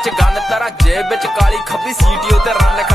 ਵਿੱਚ ਗੰਨ ਤੇਰਾ ਜੇਬ ਵਿੱਚ ਕਾਲੀ ਖੱਬੀ ਸੀਟੀਓ ਤੇ ਰਨ ਖੜਾ